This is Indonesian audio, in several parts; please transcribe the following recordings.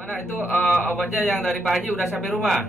Mana itu uh, obatnya yang dari Pak Haji udah sampai rumah.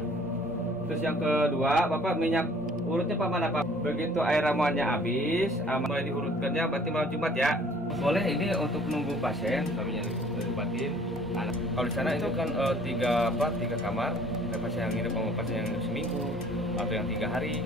Terus yang kedua, Bapak minyak urutnya Pak mana Pak? Begitu air ramuannya habis, uh, mulai diurutkannya berarti malam Jumat ya. Boleh ini untuk nunggu pasien, kami yang diobatin. Anak. Kalau di sana itu kan uh, tiga apa tiga kamar, ada pasien yang sama pasien yang seminggu atau yang tiga hari.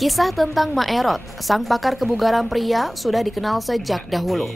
Kisah tentang Maerot, sang pakar kebugaran pria, sudah dikenal sejak dahulu.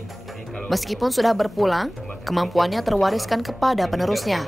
Meskipun sudah berpulang, kemampuannya terwariskan kepada penerusnya.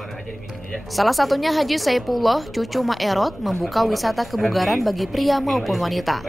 Salah satunya Haji Saipullah, cucu Maerot, membuka wisata kebugaran bagi pria maupun wanita.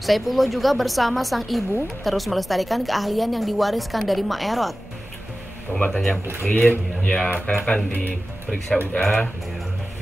Saipullah juga bersama sang ibu terus melestarikan keahlian yang diwariskan dari Maerot. Pengobatan yang pukrit, ya karena kan diperiksa udah.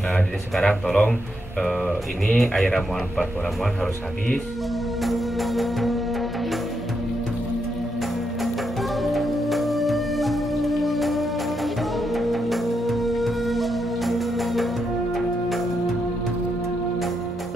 Nah, jadi sekarang tolong uh, ini air ramuan 40 ramuan harus habis.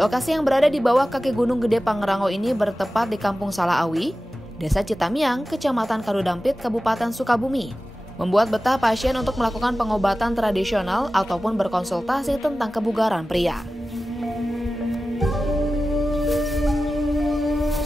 Lokasi yang berada di bawah kaki Gunung Gede Pangrango ini bertepat di Kampung Salaawi, Desa Citamiang, Kecamatan Karudampit, Kabupaten Sukabumi. Membuat betah pasien untuk melakukan pengobatan tradisional ataupun berkonsultasi tentang kebugaran pria.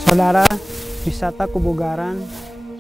Saudara, wisata kebugaran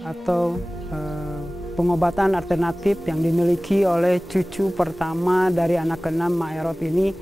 atau eh, pengobatan alternatif yang dimiliki oleh cucu pertama dari anak keenam Maerot ini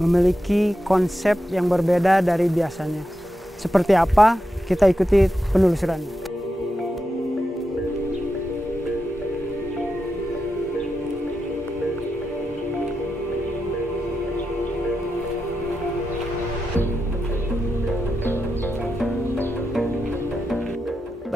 memiliki konsep yang berbeda dari biasanya. Seperti apa? Kita ikuti penelusurannya.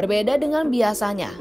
Berbeda dengan biasanya,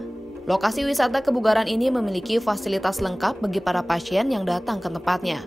lokasi wisata kebugaran ini memiliki fasilitas lengkap bagi para pasien yang datang ke tempatnya.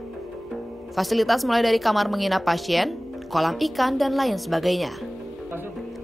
Fasilitas mulai dari kamar menginap pasien, kolam ikan, dan lain sebagainya.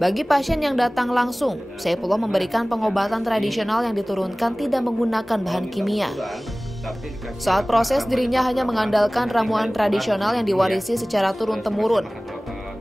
Bagi pasien yang datang langsung, Saifullah memberikan pengobatan tradisional yang diturunkan tidak menggunakan bahan kimia. Saat proses dirinya hanya mengandalkan ramuan tradisional yang diwarisi secara turun-temurun.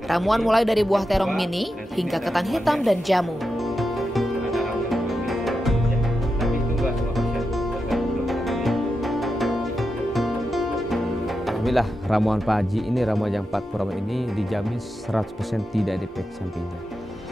Ramuan mulai dari buah terong mini hingga ketan hitam dan jamu. Alhamdulillah ramuan Pak Haji ini ramuan yang 40 ramuan ini dijamin 100% tidak ada efek sampingnya.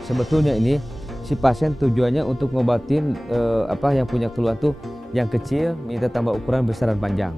Sebetulnya ini si pasien tujuannya untuk ngobatin eh, apa yang punya keluhan tuh yang kecil minta tambah ukuran besar dan panjang.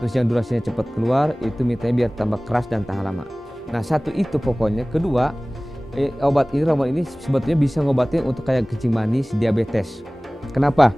Terus yang durasinya cepat keluar itu mintanya biar tambah keras dan tahan lama. Nah satu itu pokoknya. Kedua eh, obat ini ramuan ini sebetulnya bisa ngobatin untuk kayak kencing manis, diabetes. Kenapa?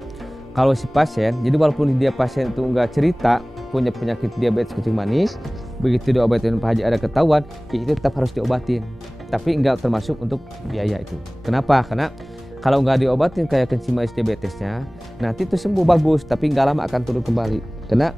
Kalau si pasien, jadi walaupun dia pasien itu enggak cerita, punya penyakit diabetes kencing manis, begitu diobatin Pak Haji ada ketahuan, ya itu tetap harus diobatin. Tapi enggak termasuk untuk biaya itu. Kenapa? Karena kalau nggak diobatin kayak kencing manis diabetesnya, nanti itu sembuh bagus, tapi nggak lama akan turun kembali. Karena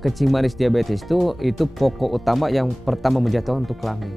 kencing manis diabetes itu itu pokok utama yang pertama menjatuhkan untuk kelamin.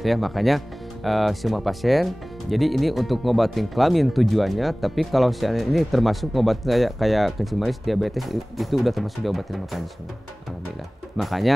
Gitu ya, makanya uh, semua pasien jadi ini untuk ngobatin kelamin tujuannya, tapi kalau ini termasuk ngobatin kayak kayak kencing manis diabetes itu udah termasuk diobatin sama semua. Alhamdulillah. Makanya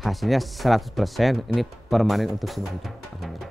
hasilnya 100% ini permanen untuk semua hidup. Alhamdulillah.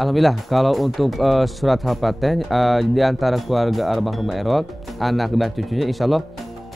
Alhamdulillah kalau untuk uh, surat hal paten uh, di antara keluarga almarhum Erot, anak dan cucunya insya Allah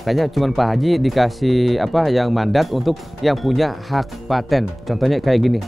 kayaknya cuma Pak Haji dikasih apa yang mandat untuk yang punya hak paten. Contohnya kayak gini.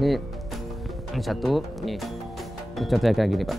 Ini ini satu. Nih. Ini contohnya kayak gini pak.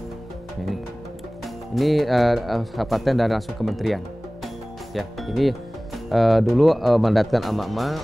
Ini. Ini uh, paten dari langsung kementerian. Ya ini uh, dulu uh, mandatkan ama-ama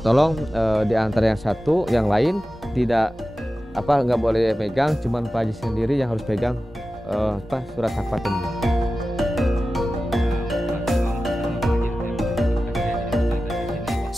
tolong uh, di antara yang satu yang lain tidak apa nggak boleh megang cuman Pak Haji sendiri yang harus pegang uh, apa surat hak paten ini.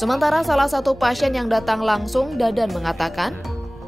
Sementara salah satu pasien yang datang langsung, Dadan mengatakan,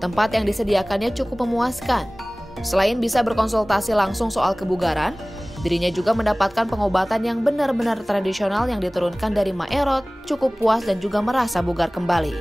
tempat yang disediakannya cukup memuaskan. Selain bisa berkonsultasi langsung soal kebugaran, dirinya juga mendapatkan pengobatan yang benar-benar tradisional yang diturunkan dari Maerot, cukup puas dan juga merasa bugar kembali.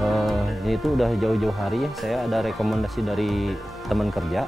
Uh, itu udah jauh-jauh hari ya, saya ada rekomendasi dari teman kerja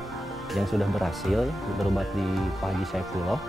yang sudah berhasil ya, berobat di Pak Haji Saifullah.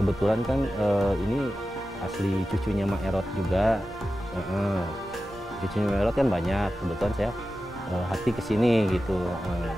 Kebetulan kan uh, ini asli cucunya Mak Erot juga. Uh, cucunya Mak Erot kan banyak, kebetulan saya uh, hati ke sini gitu. Uh,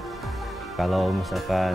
kalau misalkan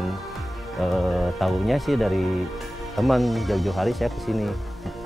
uh, tahunya sih dari teman jauh-jauh hari saya ke sini.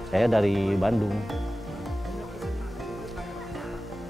Saya dari Bandung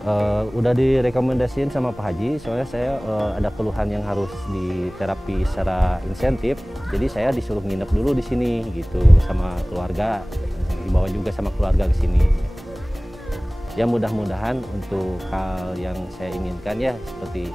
uh, udah direkomendasiin sama Pak Haji soalnya saya uh, ada keluhan yang harus diterapi secara insentif jadi saya disuruh nginep dulu di sini gitu sama keluarga dibawa juga sama keluarga ke sini ya mudah-mudahan untuk hal yang saya inginkan ya seperti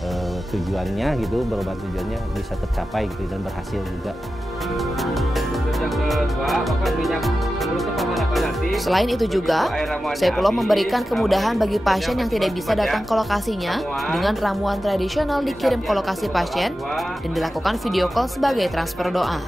uh, tujuannya gitu berobat tujuannya bisa tercapai gitu dan berhasil juga. Selain itu juga, Saifullah memberikan kemudahan bagi pasien yang tidak bisa datang ke lokasinya dengan ramuan tradisional dikirim ke lokasi pasien dan dilakukan video call sebagai transfer doa.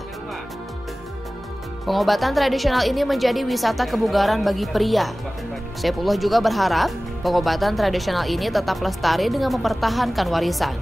Pengobatan tradisional ini menjadi wisata kebugaran bagi pria. Saifullah juga berharap pengobatan tradisional ini tetap lestari dengan mempertahankan warisan.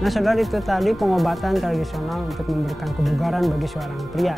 Nah saudara itu tadi pengobatan tradisional untuk memberikan kebugaran bagi seorang pria ya,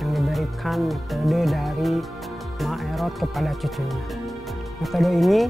yang diberikan metode dari Ma'erot kepada cucunya. Metode ini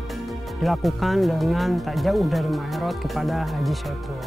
dilakukan dengan tak jauh dari Ma'erot kepada Haji Saiful.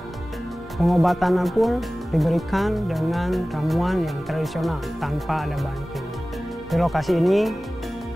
Pengobatannya pun diberikan dengan ramuan yang tradisional tanpa ada kimia. Di lokasi ini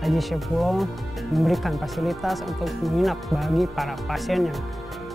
Haji Saifullah memberikan fasilitas untuk menginap bagi para pasien yang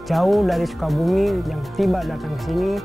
jauh dari Sukabumi yang tiba datang ke sini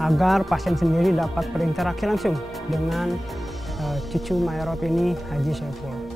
agar pasien sendiri dapat berinteraksi langsung dengan uh, cucu Mayorot ini Haji Syaiful.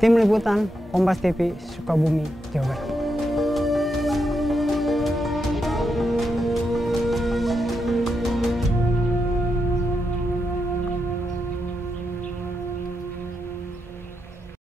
Tim Liputan Kompas TV Sukabumi, Jawa Barat.